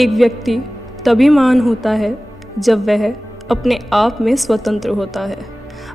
एक व्यक्ति तभी महान होता है जब वह अपने आप में स्वतंत्र होता है।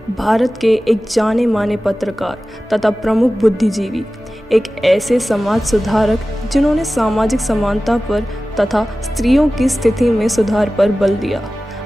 भारत के एक जाने माने पत्रकार तथा प्रमुख बुद्धिजीवी, एक ऐसे समाज सुधारक जिन्होंने सामाजिक समानता पर तथा स्त्रियों की स्थिति में सुधार पर बल दिया।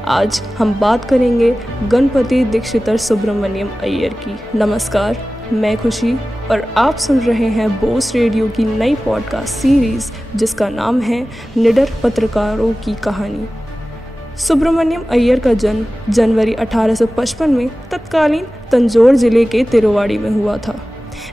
आज हम बात करेंगे गणपति दीक्षितर सुब्रमण्यम अय्यर की। नमस्कार। मैं खुशी और आप सुन रहे हैं बोस रेडियो की नई पॉडकास्ट सीरीज़ जिसका नाम है निडर पत्रकारों की कहानी। सुब्रमण्यम अय्यर का जन्म जनवरी 1855 में तत्कालीन तंजौर ज़िले के तिरुवाड़ी में हुआ था।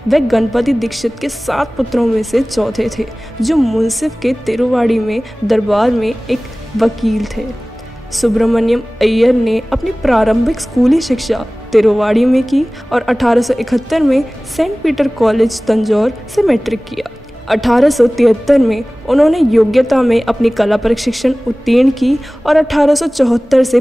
वह गणपति दीक्षित के सात पुत्रों में से चौथे थे, जो मुंसिफ के तिरुवाड़ी में दरबार में एक वकील थे। सुब्रमण्यम अय्यर ने अपनी प्रारंभिक स्कूली शिक्षा तिरुवाड़ी में की और 1871 में सेंट पीटर कॉलेज तंजौर से मैट्रिक किया। 1873 में उन्होंने योग्यता में अपनी कला प्रशिक्षण उत्तीर्ण की और 1874 से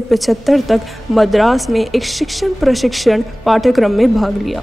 75 तक मद्रास में एक शिक्षण प्रशिक्षण पाठ्यक्रम में भाग लिया।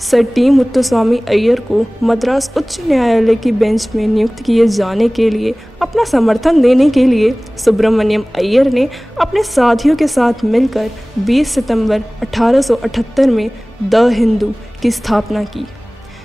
सर टी मुत्तुस्वामी अय्यर को मद्रास उच्च न्यायालय की बेंच में नियुक्त किए जाने के लिए, अपना समर्थन देने के लिए सुब्रमण्यम अय्यर ने अपने साथियों के साथ मिलकर 20 सितंबर 1878 में द हिंदू की स्थापना की।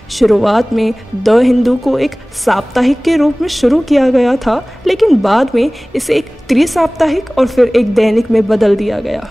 शुरुआत में द हिंदू को एक साप्ताहिक के रूप में शुरू किया गया था, लेकिन बाद में इसे एक त्रिसाप्ताहिक और फिर एक दैनिक में बदल दिया गया।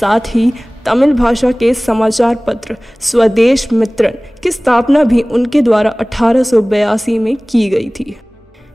साथ ही तमिल भाषा के समाचार पत्र स्वदेश मित्रन की स्थापना भी उनके द्वारा अठारह सौ बयासी में की गई थी।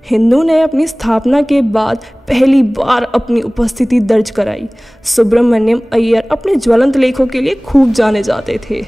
हिंदू ने अपनी स्थापना के बाद पहली बार अपनी उपस्थिति दर्ज कराई। सुब्रमण्यम अय्यर अपने ज्वलंत लेखों के लिए खूब जाने जाते थे।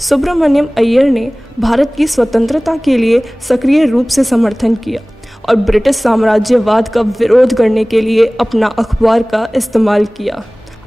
सुब्रमण्यम अय्यर ने भारत की स्वतंत्रता के लिए सक्रिय रूप से समर्थन किया और ब्रिटिश साम्राज्यवाद का विरोध करने के लिए अपना अखबार का इस्तेमाल किया।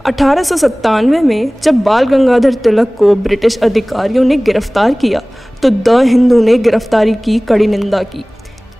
अठारह सौ सत्तानवे में जब बाल गंगाधर तिलक को ब्रिटिश अधिकारियों ने गिरफ़्तार किया तो द हिंदू ने गिरफ्तारी की कड़ी निंदा की।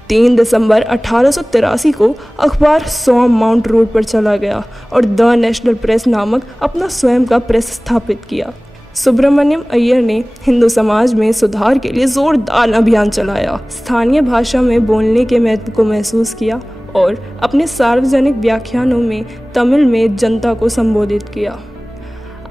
तीन दिसंबर अठारह सौ तिरासी को अखबार सोम माउंट रोड पर चला गया और द नेशनल प्रेस नामक अपना स्वयं का प्रेस स्थापित किया। सुब्रमण्यम अय्यर ने हिंदू समाज में सुधार के लिए जोरदार अभियान चलाया। स्थानीय भाषा में बोलने के महत्व को महसूस किया और अपने सार्वजनिक व्याख्यानों में तमिल में जनता को संबोधित किया।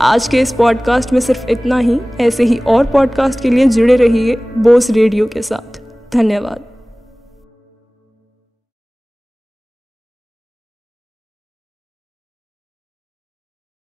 आज के इस पॉडकास्ट में सिर्फ़ इतना ही, ऐसे ही और पॉडकास्ट के लिए जुड़े रहिए बोस रेडियो के साथ। धन्यवाद।